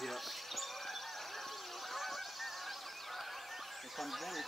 Yeah. Here comes Benny.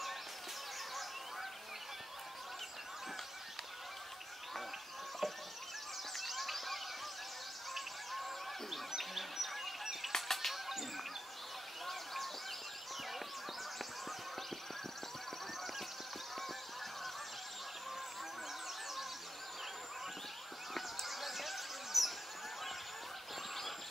Yeah.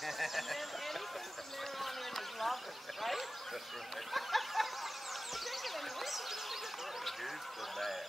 Anything from there on in is lovely, right? That's right. Thinking, I mean, where's he gonna get that? Here's the dad.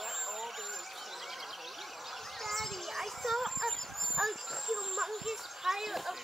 What all these Daddy, I saw a, a humongous pile of